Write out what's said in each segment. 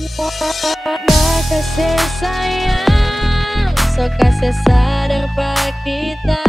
Makasih sayang So kasih sadar pak kita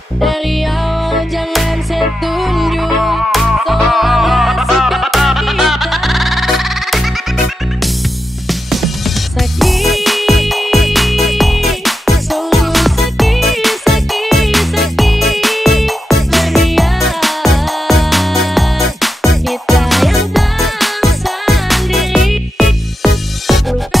Baby.